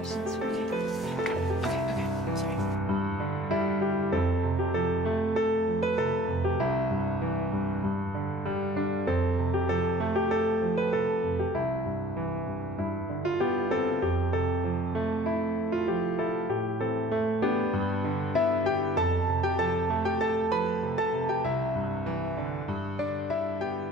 questions for me.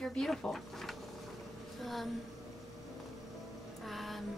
You're beautiful? Um, um,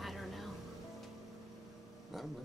I don't know. I don't know.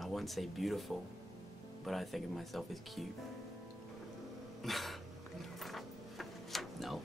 I wouldn't say beautiful, but I think of myself as cute. No,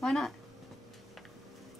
Why not?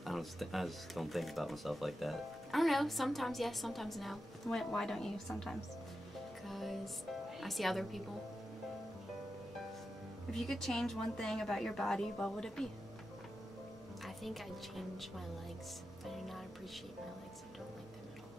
I don't. St- I just don't think about myself like that. I don't know. Sometimes yes, sometimes no. Why, why don't you sometimes? Because I see other people. If you could change one thing about your body, what would it be? I think I'd change my legs. I do not appreciate my legs. I don't like them at all.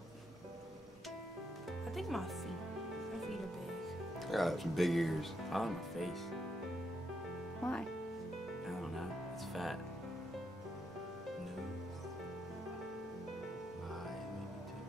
I think my feet. My feet are big. I got some big ears. Probably my face. Why? I don't know. It's fat. Nose. Eye, maybe too.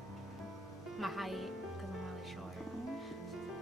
My height, because I'm really short.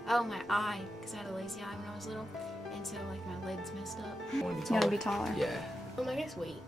Oh, my eye, because I had a lazy eye when I was little, and so like my lids messed up. I want to be You taller. want to be taller? Yeah. Um, I guess weight.